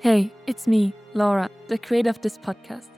Hey, it's me, Laura, the creator of this podcast.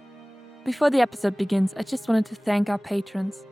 Before the episode begins, I just wanted to thank our patrons.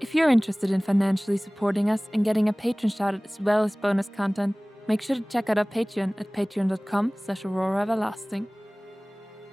If you're interested in financially supporting us and getting a patron shoutout as well as bonus content, make sure to check out our Patreon at patreon.com slash aurora everlasting.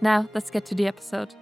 Now, let's get to the episode.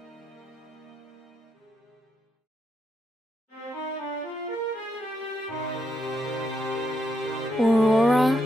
Aurora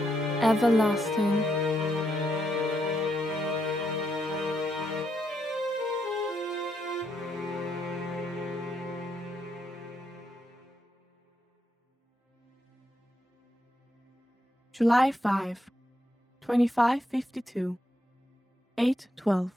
Everlasting. July 5, 2552, 812.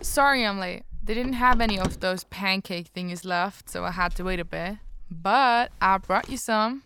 Sorry I'm late. They didn't have any of those pancake thingies left, so I had to wait a bit. But I brought you some.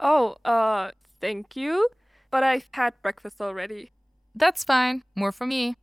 Oh, uh, thank you. But I've had breakfast already. That's fine. More for me.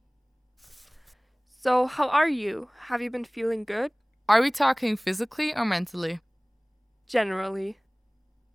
So, how are you? Have you been feeling good? Are we talking physically or mentally? Generally.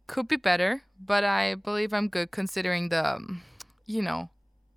Could be better, but I believe I'm good considering the, um, you know.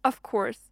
Of course.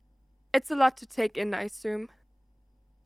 It's a lot to take in, I assume.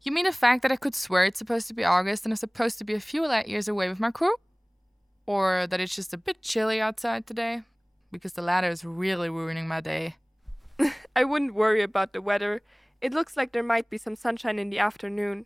You mean the fact that I could swear it's supposed to be August and I'm supposed to be a few light years away with my crew? Or that it's just a bit chilly outside today? Because the latter is really ruining my day. I wouldn't worry about the weather. It looks like there might be some sunshine in the afternoon.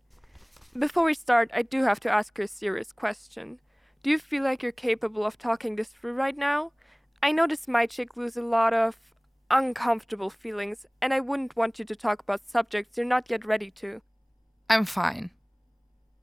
Before we start, I do have to ask you a serious question. Do you feel like you're capable of talking this through right now? I this might shake loose a lot of uncomfortable feelings, and I wouldn't want you to talk about subjects you're not yet ready to. I'm fine.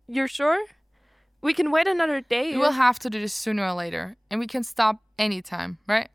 You're sure? We can wait another day. We will have to do this sooner or later, and we can stop anytime, right?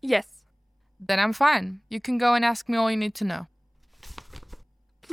Yes. Then I'm fine. You can go and ask me all you need to know.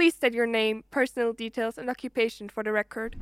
Please state your name, personal details, and occupation for the record.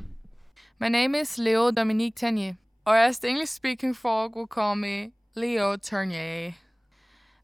My name is Leo Dominique Ternier, or as the English speaking folk will call me, Leo Tournier.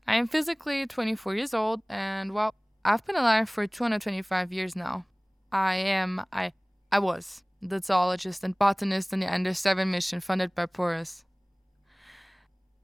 I am physically 24 years old, and well, I've been alive for 225 years now. I am, I, I was, the zoologist and botanist on the Ender 7 mission funded by Porus.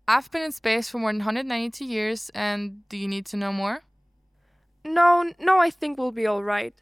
I've been in space for more than 192 years, and do you need to know more? No, no, I think we'll be all right.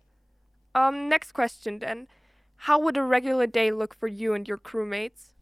Um, next question then. How would a regular day look for you and your crewmates?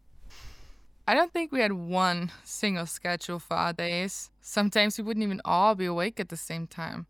I don't think we had one single schedule for our days. Sometimes we wouldn't even all be awake at the same time.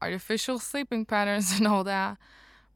Artificial sleeping patterns and all that.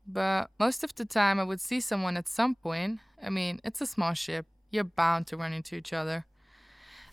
But most of the time, I would see someone at some point. I mean, it's a small ship. You're bound to run into each other.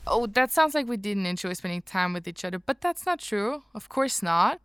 Oh, that sounds like we didn't enjoy spending time with each other, but that's not true. Of course not.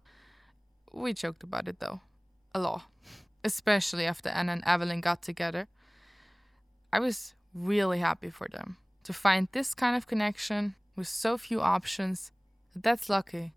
We joked about it though. A lot. Especially after Anna and Evelyn got together. I was really happy for them. To find this kind of connection with so few options, that's lucky.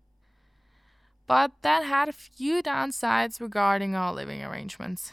But that had a few downsides regarding our living arrangements.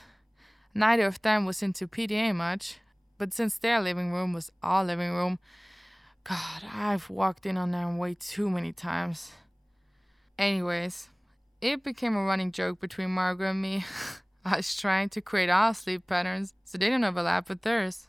Neither of them was into PDA much, but since their living room was our living room, God, I've walked in on them way too many times. Anyways, it became a running joke between Margaret and me. I was trying to create our sleep patterns so they don't overlap with theirs.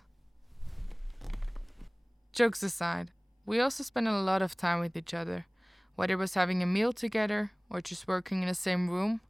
Jokes aside, we also spent a lot of time with each other, whether it was having a meal together or just working in the same room.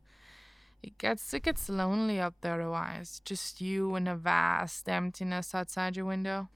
It gets it gets lonely up there otherwise, just you and a vast emptiness outside your window.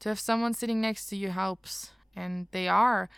To have someone sitting next to you helps, and they are,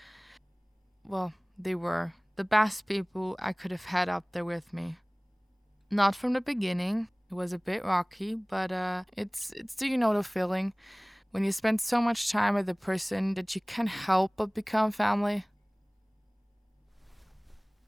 well, they were the best people I could have had up there with me. Not from the beginning. It was a bit rocky, but uh, it's it's do you know the feeling when you spend so much time with a person that you can't help but become family.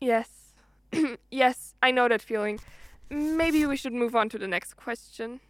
Yes. yes, I know that feeling. Maybe we should move on to the next question.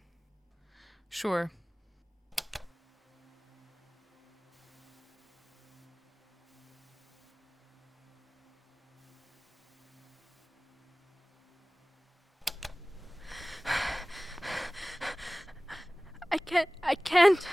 Sure. I can't. I can't.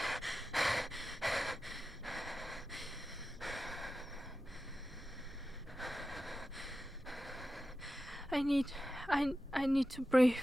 I need. I. I need to breathe.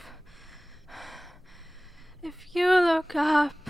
If you look up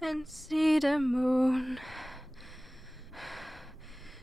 and see the moon.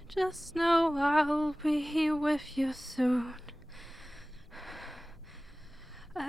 Just know I'll be here with you soon.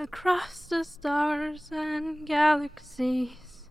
Across the stars and galaxies.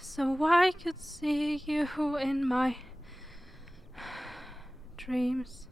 So I could see you in my dreams.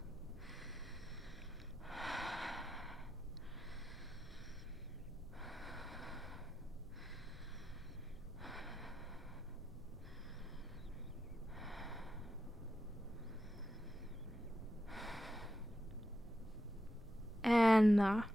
Anna.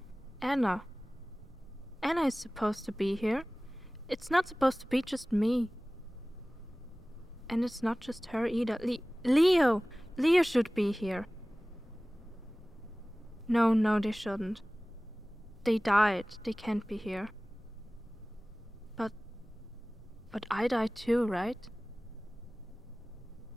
Anna. Anna is supposed to be here. It's not supposed to be just me. And it's not just her either. Le- Leo! Leo should be here. No, no, they shouldn't. They died. They can't be here. But. But I died too, right?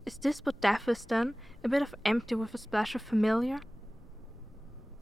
Is this what death is then? A bit of empty with a splash of familiar?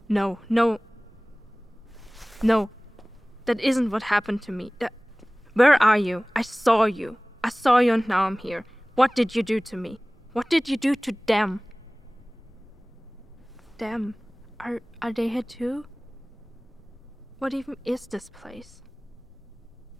No, no. No. That isn't what happened to me. That... Where are you? I saw you. I saw you and now I'm here. What did you do to me? What did you do to them? Them? Are are they here too? What even is this place?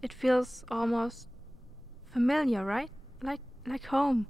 It feels almost familiar, right? Like like home.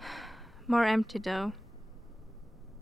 More empty though.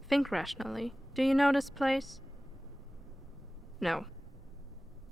Think rationally. Do you know this place? No.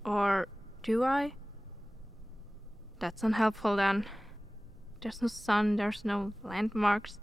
Or do I? That's unhelpful then. There's no sun, there's no landmarks,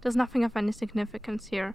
there's nothing of any significance here.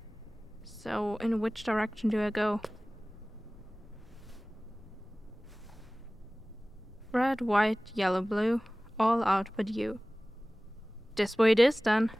So, in which direction do I go? Red, white, yellow, blue, all out but you. This way it is then.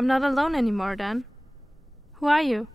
I'm not alone anymore then. Who are you?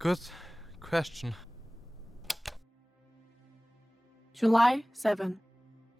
Good question. July 7,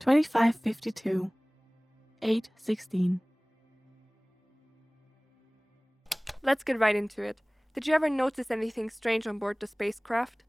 2552, 816. Let's get right into it. Did you ever notice anything strange on board the spacecraft?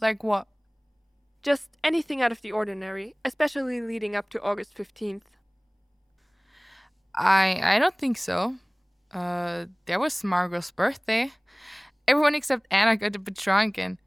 Like what? Just anything out of the ordinary, especially leading up to August 15th. I I don't think so. Uh, there was Margot's birthday. Everyone except Anna got a bit drunk, and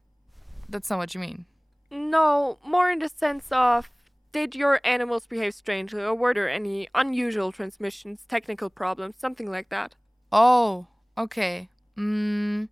that's not what you mean. No, more in the sense of did your animals behave strangely, or were there any unusual transmissions, technical problems, something like that? Oh, okay. Mm,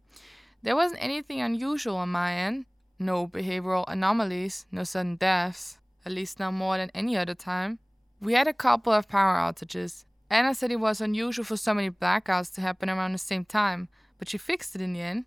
there wasn't anything unusual on my end. No behavioral anomalies, no sudden deaths, at least not more than any other time. We had a couple of power outages. Anna said it was unusual for so many blackouts to happen around the same time, but she fixed it in the end.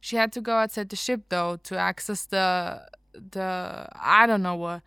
She had to go outside the ship though to access the the I don't know what.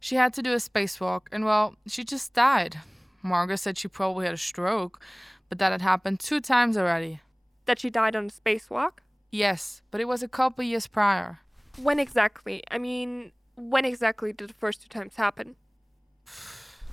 She had to do a spacewalk and well, she just died. Margot said she probably had a stroke, but that had happened two times already. That she died on a spacewalk? Yes, but it was a couple years prior. When exactly? I mean, when exactly did the first two times happen?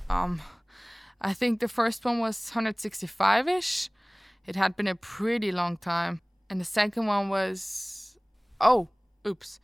Um, I think the first one was 165 ish. It had been a pretty long time. And the second one was. Oh, oops.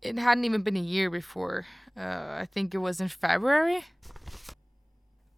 It hadn't even been a year before. Uh, I think it was in February?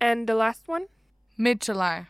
And the last one? Mid July.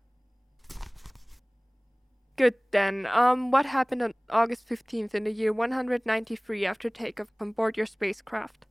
Good then. Um, what happened on August 15th in the year 193 after takeoff on board your spacecraft?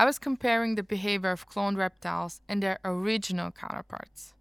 I was comparing the behavior of cloned reptiles and their original counterparts.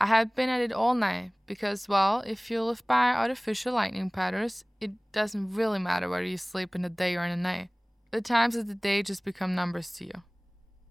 I had been at it all night because, well, if you live by artificial lightning patterns, it doesn't really matter whether you sleep in the day or in the night. The times of the day just become numbers to you.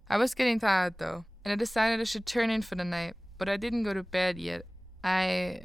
I was getting tired though, and I decided I should turn in for the night, but I didn't go to bed yet. I.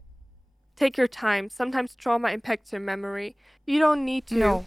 Take your time. Sometimes trauma impacts your memory. You don't need to. No.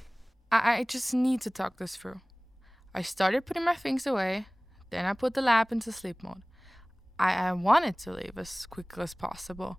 I, I just need to talk this through. I started putting my things away, then I put the lab into sleep mode. I, I wanted to leave as quickly as possible.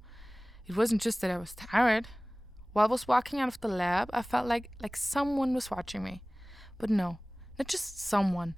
It wasn't just that I was tired. While I was walking out of the lab, I felt like like someone was watching me. But no, not just someone.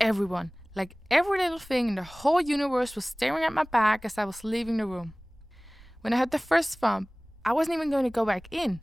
Everyone, Like every little thing in the whole universe was staring at my back as I was leaving the room. When I had the first thump, I wasn't even going to go back in.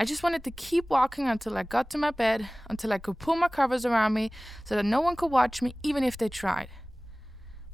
I just wanted to keep walking until I got to my bed, until I could pull my covers around me so that no one could watch me, even if they tried.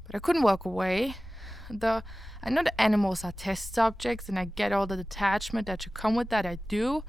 But I couldn't walk away. Though I know the animals are test subjects and I get all the detachment that should come with that, I do.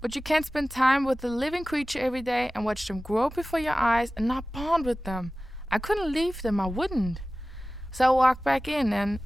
But you can't spend time with a living creature every day and watch them grow before your eyes and not bond with them. I couldn't leave them, I wouldn't. So I walked back in and.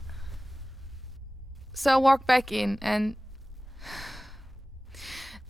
So I walked back in and.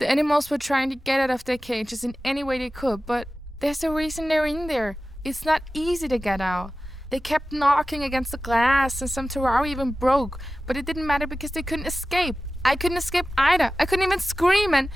The animals were trying to get out of their cages in any way they could, but there's a reason they're in there. It's not easy to get out. They kept knocking against the glass, and some terrarium even broke, but it didn't matter because they couldn't escape. I couldn't escape either. I couldn't even scream, and.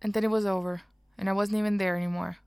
And then it was over, and I wasn't even there anymore.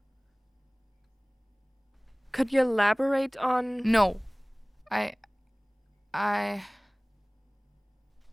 Could you elaborate on. No. I. I.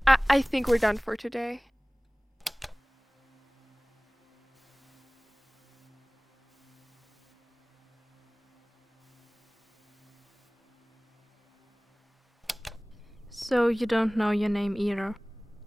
I, I think we're done for today. So you don't know your name either.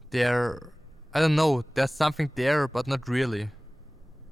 There. I don't know, there's something there, but not really.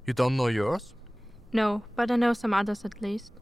You don't know yours? No, but I know some others at least.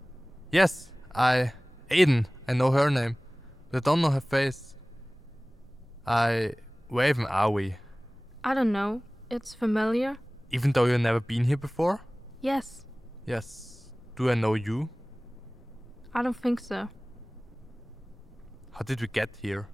Yes, I. Aiden, I know her name, but I don't know her face. I. Where even are we? I don't know. It's familiar. Even though you've never been here before? Yes. Yes. Do I know you? I don't think so. How did we get here?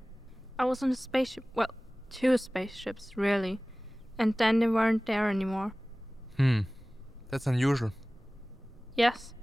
I was on a spaceship. Well, two spaceships, really. And then they weren't there anymore. Hmm. That's unusual. Yes.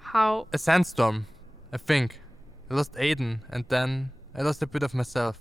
How? A sandstorm, I think. I lost Aiden, and then I lost a bit of myself.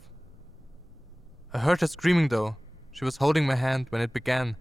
I heard her screaming though. She was holding my hand when it began.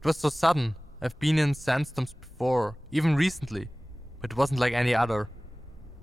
It was so sudden. I've been in sandstorms before, even recently, but it wasn't like any other.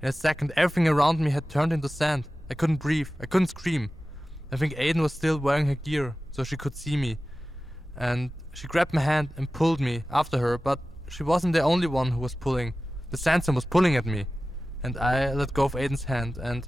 In a second, everything around me had turned into sand. I couldn't breathe. I couldn't scream. I think Aiden was still wearing her gear, so she could see me. And she grabbed my hand and pulled me after her, but she wasn't the only one who was pulling. The sandstorm was pulling at me. And I let go of Aiden's hand and.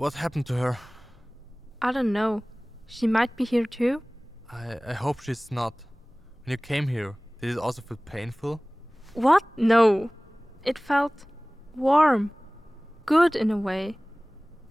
What happened to her? I don't know. She might be here too. I, I hope she's not. When you came here, did it also feel painful? What? No. It felt warm. Good in a way.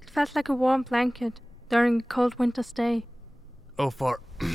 It felt like a warm blanket during a cold winter's day. Oh, for.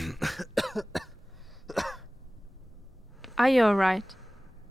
Are you alright?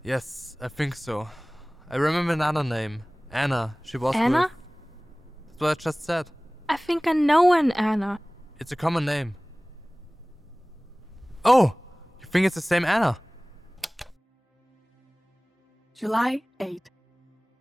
yes, I think so. I remember another name. Anna. She was Anna? with. That's what I just said. I think I know an Anna. It's a common name. Oh! You think it's the same Anna? July 8,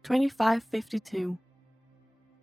2552,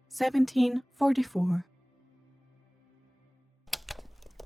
1744.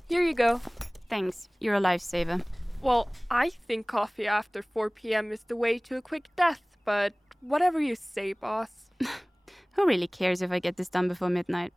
Here you go. Thanks, you're a lifesaver. Well, I think coffee after 4 p.m. is the way to a quick death, but whatever you say, boss. Who really cares if I get this done before midnight?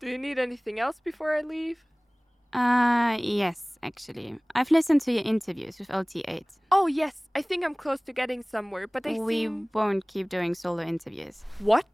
Do you need anything else before I leave? Uh, yes, actually. I've listened to your interviews with LT8. Oh, yes, I think I'm close to getting somewhere, but they we seem. won't keep doing solo interviews. What?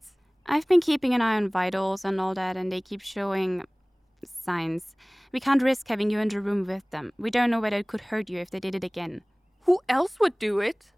I've been keeping an eye on vitals and all that, and they keep showing signs. We can't risk having you in the room with them. We don't know whether it could hurt you if they did it again. Who else would do it?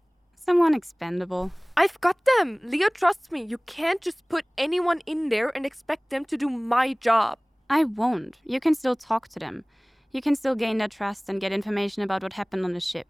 Someone expendable. I've got them. Leo trusts me. You can't just put anyone in there and expect them to do my job. I won't. You can still talk to them. You can still gain their trust and get information about what happened on the ship.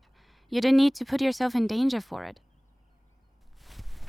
You don't need to put yourself in danger for it.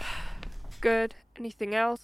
Good. Anything else?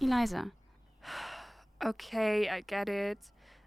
Eliza, Okay, I get it.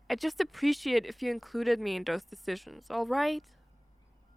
I just appreciate if you included me in those decisions, alright?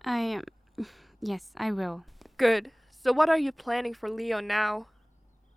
I. um, Yes, I will. Good. So, what are you planning for Leo now?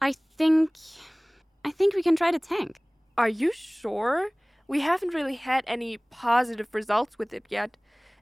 I think. I think we can try the tank. Are you sure? We haven't really had any positive results with it yet,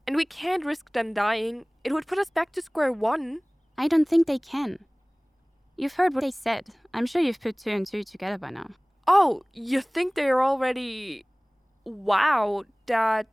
and we can't risk them dying. It would put us back to square one. I don't think they can. You've heard what they said. I'm sure you've put two and two together by now. Oh, you think they're already. Wow, that.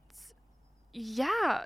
Yeah,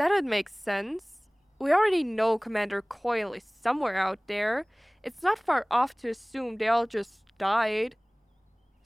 that would make sense. We already know Commander Coyle is somewhere out there. It's not far off to assume they all just died.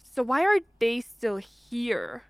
So why are they still here?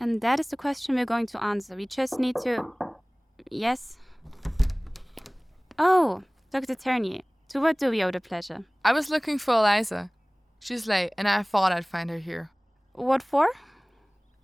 And that is the question we're going to answer. We just need to. Yes? Oh, Dr. Ternier. To what do we owe the pleasure? I was looking for Eliza. She's late, and I thought I'd find her here. What for?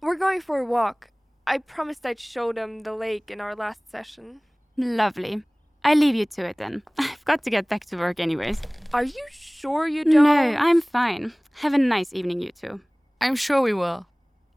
We're going for a walk. I promised I'd show them the lake in our last session. Lovely. I leave you to it then. I've got to get back to work anyways. Are you sure you don't? No, I'm fine. Have a nice evening, you two. I'm sure we will.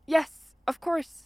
Yes, of course.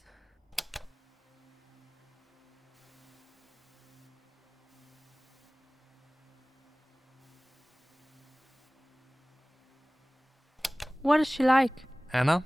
What is she like? Anna?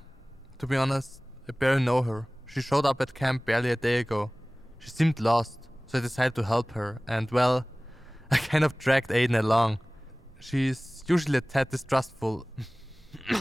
To be honest, I barely know her. She showed up at camp barely a day ago. She seemed lost, so I decided to help her, and well, I kind of dragged Aiden along. She's usually a tad distrustful.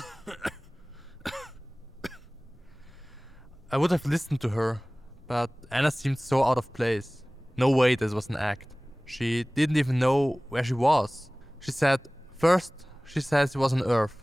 I would have listened to her, but Anna seemed so out of place. No way this was an act. She didn't even know where she was. She said, first, she says it was on Earth.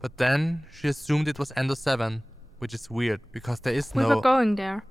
But then she assumed it was Ender 7, which is weird because there is We no. were going there.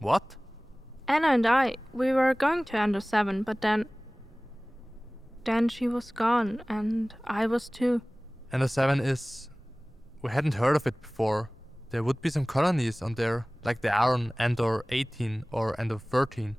what? Anna and I, we were going to Ender 7, but then. Then she was gone, and I was too. Ender 7 is. We hadn't heard of it before. There would be some colonies on there, like there are on Ender 18 or Ender 13.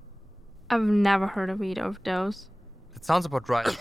I've never heard of either of those. That sounds about right.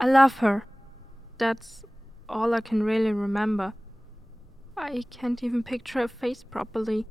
I love her. That's all I can really remember. I can't even picture her face properly.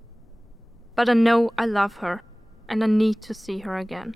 But I know I love her, and I need to see her again.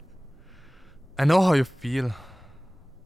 I know how you feel.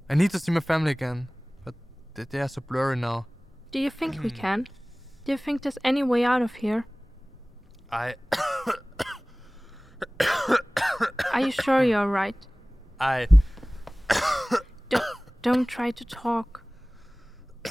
I need to see my family again, but they, are so blurry now. Do you think we hmm. can? Do you think there's any way out of here? I. Are you sure you're right? I. Don't, try to talk.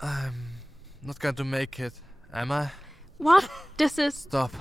I'm not going to make it, am I? What? This is. Stop.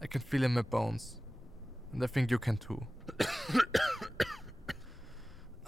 I can feel it in my bones. And I think you can too.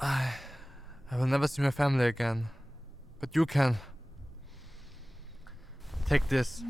I. I will never see my family again. But you can. Take this.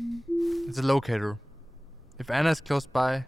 It's a locator. If Anna is close by,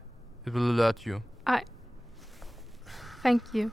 it will alert you. I. Thank you.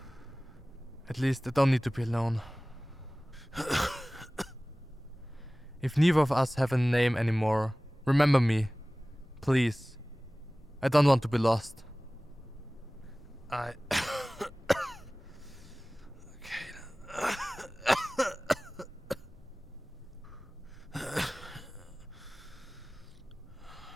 At least I don't need to be alone. if neither of us have a name anymore, remember me. Please. I don't want to be lost. I.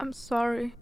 I'm sorry.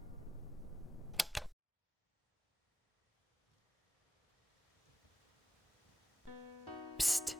Psst.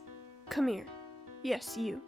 Come here. Yes, you.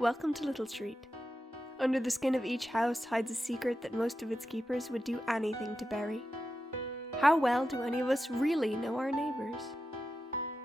Welcome to Little Street. Under the skin of each house hides a secret that most of its keepers would do anything to bury. How well do any of us really know our neighbours?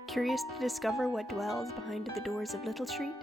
Curious to discover what dwells behind the doors of Little Street?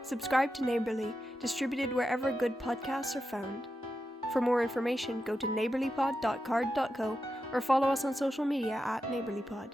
Subscribe to Neighbourly, distributed wherever good podcasts are found. For more information, go to neighbourlypod.carrd.co or follow us on social media at neighbourlypod.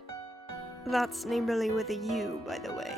That's neighbourly with a U, by the way.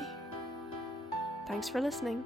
Thanks for listening.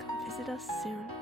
Come visit us soon.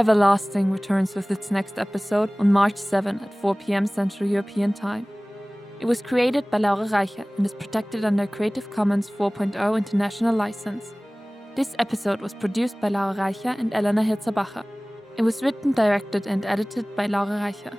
Everlasting returns with its next episode on March 7 at 4 pm Central European Time. It was created by Laura Reicher and is protected under Creative Commons 4.0 International License. This episode was produced by Laura Reicher and Elena Hirzabacher. It was written, directed, and edited by Laura Reicher.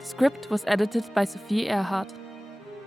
The script was edited by Sophie Erhardt.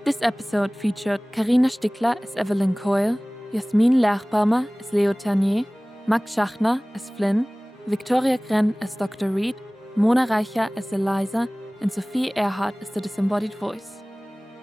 This episode featured Karina Stickler as Evelyn Coyle, Jasmin Lerchbaumer as Leo Ternier, Max Schachner as Flynn, Victoria Gren as Dr. Reed, Mona Reicher as Eliza, and Sophie Erhardt as the disembodied voice.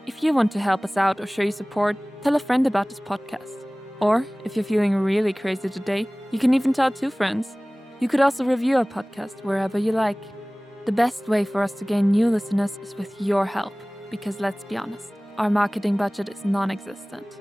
If you want to help us out or show your support, tell a friend about this podcast. Or, if you're feeling really crazy today, you can even tell two friends. You could also review our podcast wherever you like. The best way for us to gain new listeners is with your help, because let's be honest, our marketing budget is non existent.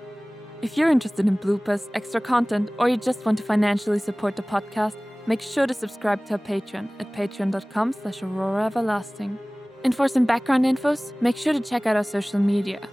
If you're interested in bloopers, extra content, or you just want to financially support the podcast, make sure to subscribe to our Patreon at patreon.com slash aurora everlasting. And for some background infos, make sure to check out our social media.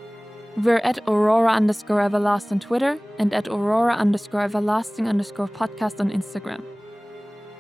We're at aurora underscore everlast on Twitter and at aurora underscore everlasting underscore podcast on Instagram.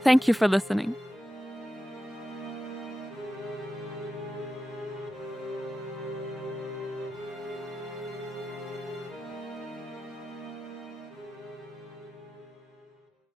Thank you for listening.